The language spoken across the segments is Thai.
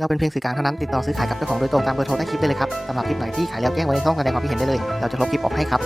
เราเป็นเพียงสื่อกลางเท่านั้นติดต่อซื้อขายกับเจ้าของโดยตรงตามเบอร์โทรใต้คลิปได้เลยครับสำหรับคลิปไหนที่ขายแล้วแจ้งไว้ในช่องแสดงความคิดเห็นได้เลย เราจะลบคลิปออกให้ครับ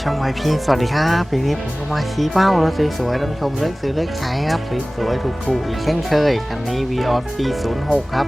ช่องไวพีสวัสดีครับปีนี้ผมก็มาชี้เป้ารถสวยๆท่านผู้ชมเลือกซื้อเลือกใช้ครับสวยๆถูกๆอีกเช่นเคยคันนี้ v ีออสปี06ครับ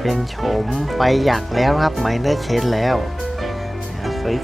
เป็นโฉมไฟหยักแล้วครับไมเนอร์เชนแล้ว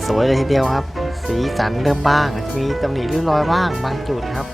สวยๆเลยทีเดียวครับ สีสันเดิมบ้าง มีตำหนิริ้วรอยบ้างบางจุดครับ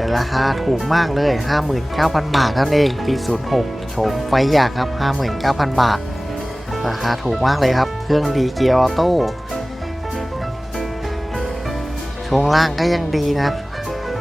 แต่ราคาถูกมากเลย 59,000 บาทเท่านั้นเอง ปี 06 โฉมไฟหยักครับ 59,000 บาท ราคาถูกมากเลยครับ เครื่องดีเกียร์ออโต้ ช่วงล่างก็ยังดีนะครับ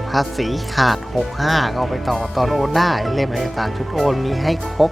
ภาษีขาด 65 ก็เอาไปต่อตอนโอนได้ เล่มเอกสารชุดโอนมีให้ครบ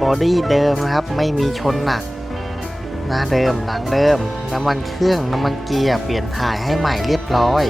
บอดี้เดิมนะครับ ไม่มีชนหนักหน้าเดิมหลังเดิม น้ำมันเครื่องน้ำมันเกียร์เปลี่ยนถ่ายให้ใหม่เรียบร้อย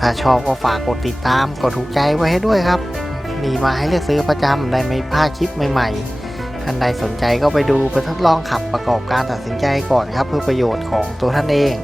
ถ้าชอบก็ฝากกดติดตามกดถูกใจไว้ให้ด้วยครับ มีมาให้เลือกซื้อประจำได้ไม่พลาดคลิปใหม่ๆ ท่านใดสนใจก็ไปดูไปทดลองขับประกอบการตัดสินใจก่อนครับ เพื่อประโยชน์ของตัวท่านเอง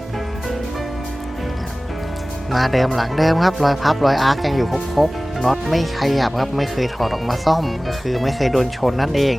มาเดิมหลังเดิมครับรอยพับรอยอาร์คยังอยู่ครบๆน็อตไม่ขยับครับไม่เคยถอดออกมาซ่อมก็คือไม่เคยโดนชนนั่นเอง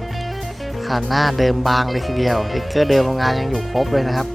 คันหน้าเดิมบางเลยทีเดียวสติ๊กเกอร์เดิมโรงงานยังอยู่ครบเลยนะครับ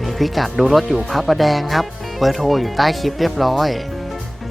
มีพิกัดดูรถอยู่พระประแดงครับ เบอร์โทรอยู่ใต้คลิปเรียบร้อย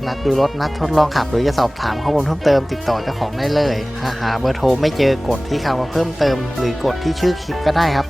นัดดูรถนัดทดลองขับ หรือจะสอบถามข้อมูลเพิ่มเติมติดต่อเจ้าของได้เลยถ้าหาเบอร์โทรไม่เจอกดที่คำว่าเพิ่มเติม หรือกดที่ชื่อคลิปก็ได้ครับ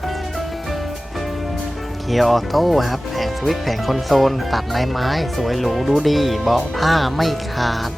เกียร์ออโต้ครับแผงสวิตช์แผงคอนโซล ตัดลายไม้ สวยหรูดูดี เบาะผ้าไม่ขาด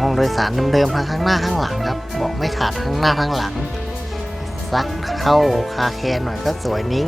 ห้องโดยสารเดิมๆทั้งข้างหน้าข้างหลังครับเบาะไม่ขาดทั้งหน้าทั้งหลัง ซักเข้าคาแคนหน่อยก็สวยนิ้ง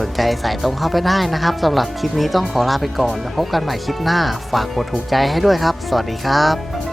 สนใจใส่ตรงเข้าไปได้นะครับสำหรับคลิปนี้ต้องขอลาไปก่อน แล้วพบกันใหม่คลิปหน้า ฝากกดถูกใจให้ด้วยครับ สวัสดีครับ